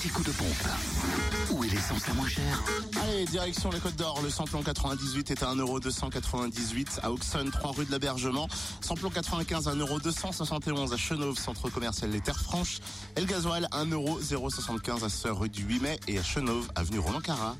petit coup de pompe. Où est l'essence la moins chère Allez, direction les Côtes d'Or. Le samplon 98 est à 1,298€ à Auxonne, 3 rue de l'Abergement. Samplon 95 à 1,271€ à Chenauve, centre commercial Les Terres Franches. Et le gasoil 1,075€ à Sœur rue du 8 mai et à Chenauve, avenue Roland Cara.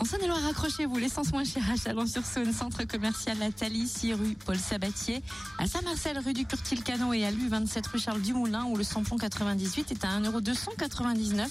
En Saône-et-Loire, accrochez-vous, l'essence moins chère à Chalon-sur-Saône, centre commercial La Thalie, 6 rue Paul Sabatier, à Saint-Marcel, rue du Curtil-Canon et à Lu, 27 rue Charles Dumoulin, où le samplon 98 est à 1,299€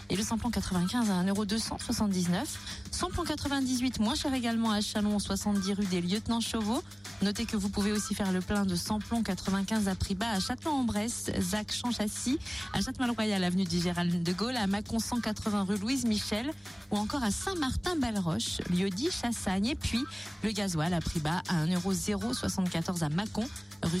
et le samplon 95 à 1,279€. Samplon 98 moins cher également à Chalon, 70 rue des Lieutenants Chauveau. Notez que vous pouvez aussi faire le plein de samplon 95 à prix bas à Châtellon-en-Bresse, Zac Champchassis, à Châtemal-Royal, avenue du Gérald de Gaulle, à Mâcon 180 rue Louise Michel ou encore à Saint-Martin-Belleroche, lieu-dit Chassagne. Et puis le gasoil à prix bas à 1,074€ à Mâcon, rue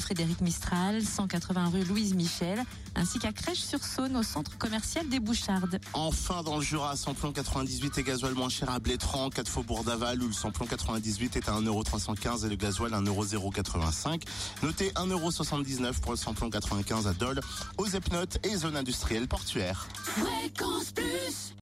Frédéric Mistral, 180 rue Louise Michel, ainsi qu'à Crèche-sur-Saône au centre commercial des Bouchardes. Enfin, dans le Jura, samplon 98 et gasoil moins cher à Blétran, 4 Faubourg d'Aval, où le samplon 98 est à 1,315€ et le gasoil 1,085€. Notez 1,79€ pour le samplon 95 à Dole, aux Epnotes et zone industrielle portuaire. Fréquence Plus